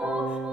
Oh.